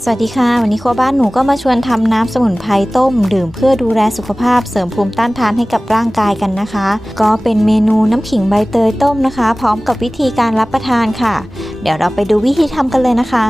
สวัสดีค่ะ วันนี้ครัวบ้านหนูก็มาชวนทำน้ำสมุนไพรต้ม ดื่มเพื่อดูแลสุขภาพเสริมภูมิต้านทานให้กับร่างกายกันนะคะ ก็เป็นเมนูน้ำขิงใบเตยต้มนะคะ พร้อมกับวิธีการรับประทานค่ะ เดี๋ยวเราไปดูวิธีทำกันเลยนะคะ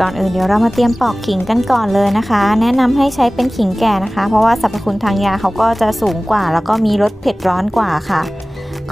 ก่อนอื่นเดี๋ยวเรามาเตรียมปอกขิงกันก่อนเลยนะคะ แนะนำให้ใช้เป็นขิงแก่นะคะ เพราะว่าสรรพคุณทางยาเขาก็จะสูงกว่า แล้วก็มีรสเผ็ดร้อนกว่าค่ะ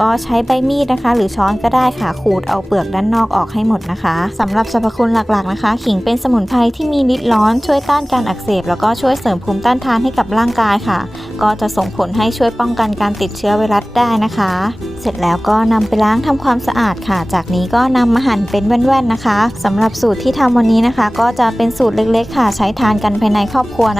ก็ใช้ใบมีดนะคะ หรือช้อนก็ได้ค่ะขูดเอาเปลือกด้านนอกออกให้หมดนะคะสำหรับสรรพคุณหลักๆนะคะ ขิงเป็นสมุนไพรที่มีฤทธิ์ร้อนช่วยต้านการอักเสบ แล้วก็ช่วยเสริมภูมิต้านทานให้กับร่างกายค่ะ ก็จะส่งผลให้ช่วยป้องกันการติดเชื้อไวรัสได้นะคะ เสร็จแล้วก็นำไปล้างทำความสะอาดค่ะ จากนี้ก็นำมาหั่นเป็นแว่นๆนะคะสำหรับสูตรที่ทำวันนี้นะคะ ก็จะเป็นสูตรเล็กๆ ค่ะ ใช้ทานกันภายในครอบครัว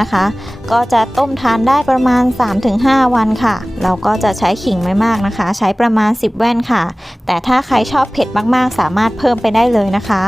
นะคะ ก็จะต้มทานได้ประมาณ 3-5 วันค่ะ เราก็จะใช้ขิงไม่มากนะคะ ใช้ประมาณ 10 แว่นค่ะ แต่ถ้าใครชอบเผ็ดมากๆ สามารถเพิ่มไปได้เลยนะคะ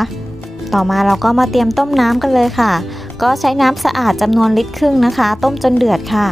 ต่อมาเราก็มาเตรียมต้มน้ำกันเลยค่ะ ก็ใช้น้ำสะอาดจำนวนลิตรครึ่งนะคะ ต้มจนเดือดค่ะ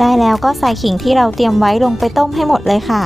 ได้แล้วก็ใส่ขิงที่เราเตรียมไว้ลงไปต้มให้หมดเลยค่ะ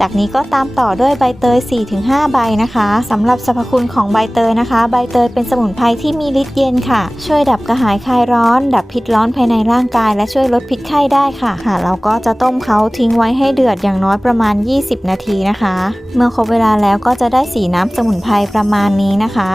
จากนี้ก็ตามต่อด้วยใบเตย 4-5 ใบนะคะสำหรับสรรพคุณของใบเตยนะคะ ใบเตยเป็นสมุนไพรที่มีฤทธิ์เย็นค่ะ ช่วยดับกระหายคลายร้อน ดับพิษร้อนภายในร่างกาย และช่วยลดพิษไข้ได้ค่ะค่ะ เราก็จะต้มเขาทิ้งไว้ให้เดือดอย่างน้อยประมาณ 20 นาทีนะคะ เมื่อครบเวลาแล้วก็จะได้สีน้ำสมุนไพรประมาณนี้นะคะ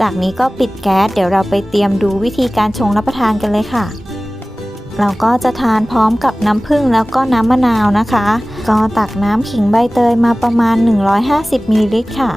จากนี้ก็ปิดแก๊สเดี๋ยวเราไปเตรียมดูวิธีการชงรับประทานกันเลยค่ะ เราก็จะทานพร้อมกับน้ำผึ้งแล้วก็น้ำมะนาวนะคะ ก็ตักน้ำขิงใบเตยมาประมาณ 150มิลลิลิตรค่ะ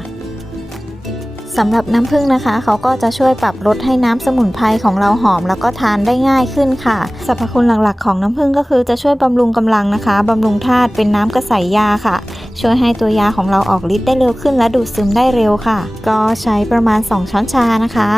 สำหรับน้ำผึ้งนะคะ เขาก็จะช่วยปรับลดให้น้ำสมุนไพรของเราหอม แล้วก็ทานได้ง่ายขึ้นค่ะสรรพคุณหลักๆ ของน้ำผึ้งก็คือจะช่วยบำรุงกำลังนะคะบำรุงธาตุเป็นน้ำกระใสยาค่ะ ช่วยให้ตัวยาของเราออกฤทธิ์ได้เร็วขึ้น และดูดซึมได้เร็วค่ะ ก็ใช้ประมาณ 2 ช้อนชานะคะ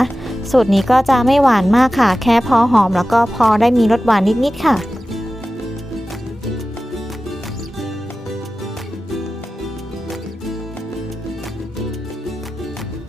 สูตรนี้ก็จะไม่หวานมากค่ะ แค่พอหอมแล้วก็พอได้มีรสหวานนิดๆค่ะ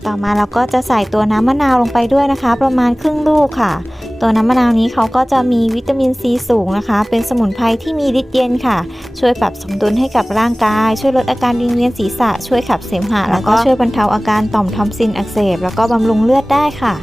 ต่อมาเราก็จะใส่ตัวน้ำมะนาวลงไปด้วยนะคะ ประมาณครึ่งลูกค่ะ ตัวน้ำมะนาวนี้เขาก็จะมีวิตามินซีสูงนะคะ เป็นสมุนไพรที่มีฤทธิ์เย็นค่ะ ช่วยปรับสมดุลให้กับร่างกาย ช่วยลดอาการวิงเวียนศีรษะ ช่วยขับเสมหะแล้วก็ช่วยบรรเทาอาการต่อมทอมซินอักเสบ แล้วก็บำรุงเลือดได้ค่ะ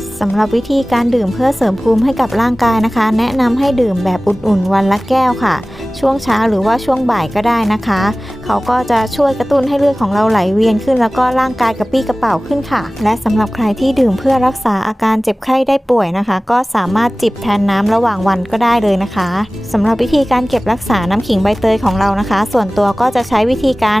สำหรับวิธีการดื่มเพื่อเสริมภูมิให้กับร่างกายนะคะ แนะนำให้ดื่มแบบอุ่นๆวันละแก้วค่ะ ช่วงเช้าหรือว่าช่วงบ่ายก็ได้นะคะ เขาก็จะช่วยกระตุ้นให้เลือดของเราไหลเวียนขึ้น แล้วก็ร่างกายกระปี้กระเป๋าขึ้นค่ะ และสำหรับใครที่ดื่มเพื่อรักษาอาการเจ็บไข้ได้ป่วยนะคะ ก็สามารถจิบแทนน้ำระหว่างวันก็ได้เลยนะคะสำหรับวิธีการเก็บรักษาน้ำขิงใบเตยของเรานะคะ ส่วนตัวก็จะใช้วิธีการ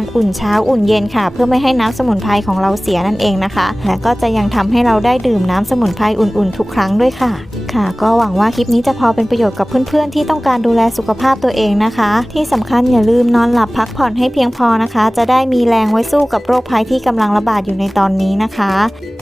อุ่นเช้าอุ่นเย็นค่ะ เพื่อไม่ให้น้ำสมุนไพรของเราเสียนั่นเองนะคะ และก็จะยังทำให้เราได้ดื่มน้ำสมุนไพรอุ่นๆ ทุกครั้งด้วยค่ะ ค่ะ ก็หวังว่าคลิปนี้จะพอเป็นประโยชน์กับเพื่อนๆ ที่ต้องการดูแลสุขภาพตัวเองนะคะ ที่สำคัญอย่าลืมนอนหลับพักผ่อนให้เพียงพอนะคะ จะได้มีแรงไว้สู้กับโรคภัยที่กำลังระบาดอยู่ในตอนนี้นะคะ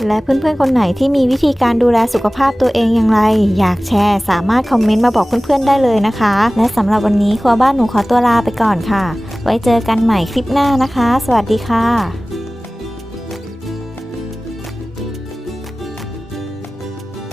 และเพื่อนๆ คนไหนที่มีวิธีการดูแลสุขภาพตัวเองอย่างไร อยากแชร์ สามารถคอมเมนต์มาบอกเพื่อนๆ ได้เลยนะคะ และสำหรับวันนี้ครัวบ้านหนูขอตัวลาไปก่อนค่ะ ไว้เจอกันใหม่คลิปหน้านะคะ สวัสดีค่ะ